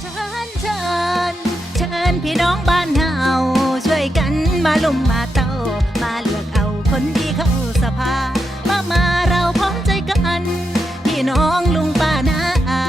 เชิญเชิญเชิญพี่น้องบ้านเฮาช่วยกันมาลุมมาเต้า มาเลือกเอาคนดีเข้าสภา มามาเราพร้อมใจกัน พี่น้องลุงป้านาอา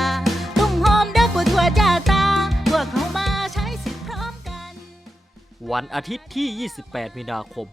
ตุ้มหอมเด้อปวดทั่วจ้าตา พวกเขามาใช้สิทธิ์พร้อมกัน วันอาทิตย์ที่ 28 มีนาคม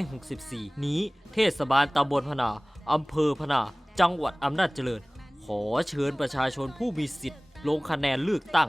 2564 นี้เทศบาลตำบลพนาอำเภอพนา จังหวัดอำนาจเจริญ ขอเชิญประชาชนผู้มีสิทธิ์ ลงคะแนนเลือกตั้ง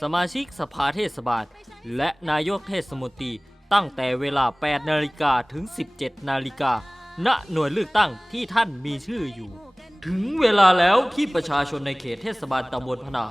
สมาชิกสภาเทศบาล และนายกเทศมนตรีตั้งแต่เวลา 8 นาฬิกาถึง 17 นาฬิกา ณ หน่วยเลือกตั้งที่ท่านมีชื่ออยู่ ถึงเวลาแล้วที่ประชาชนในเขตเทศบาลตำบลพนา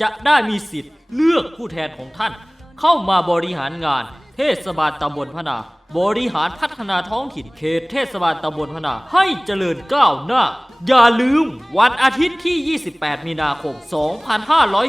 จะได้มีสิทธิ์เลือกผู้แทนของท่าน เข้ามาบริหารงานเทศบาลตำบลพนา บริหารพัฒนาท้องถิ่นเขตเทศบาลตำบลพนาให้เจริญก้าวหน้า อย่าลืม วันอาทิตย์ที่ 28 มีนาคม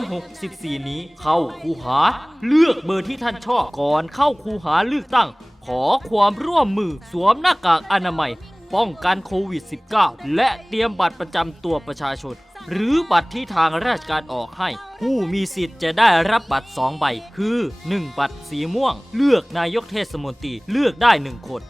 2564 นี้ เข้าคูหา เลือกเบอร์ที่ท่านชอบก่อนเข้าคูหาเลือกตั้ง ขอความร่วมมือสวมหน้ากากอนามัยป้องกันโควิด -19 และเตรียมบัตรประจำตัวประชาชน หรือบัตรที่ทางราชการออกให้ ผู้มีสิทธิ์จะได้รับบัตร 2 ใบ คือ 1 บัตรสีม่วง เลือกนายกเทศมนตรีเลือกได้ 1 คน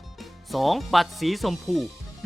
2 บัตรสีชมพู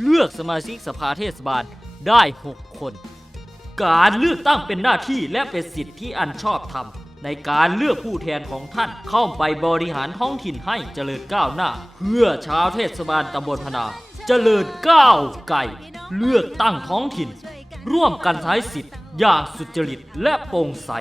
เลือกสมาชิกสภาเทศบาลได้ 6 คน การเลือกตั้งเป็นหน้าที่และเป็นสิทธิที่อันชอบธรรมในการเลือกผู้แทนของท่านเข้าไปบริหารท้องถิ่นให้เจริญก้าวหน้า เพื่อชาวเทศบาลตำบลพนา เจริญก้าวไก่เลือกตั้งท้องถิ่น ร่วมกันใช้สิทธิ์อย่างสุจริตและโปร่งใส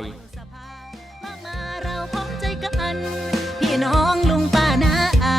พี่น้องลุงป้านาอา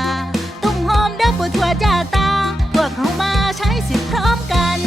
ทุ่มหอมเด้อปวดทั่วจ้าตา พวกเขามาใช้สิทธิ์พร้อมกัน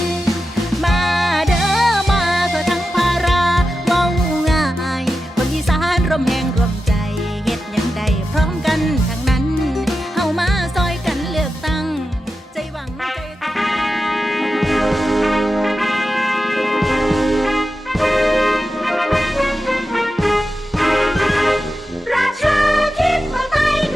มาเด้อมาทั่วทั้งภาราเว้าง่าย คนอีสานร่มแห่งร่มใจ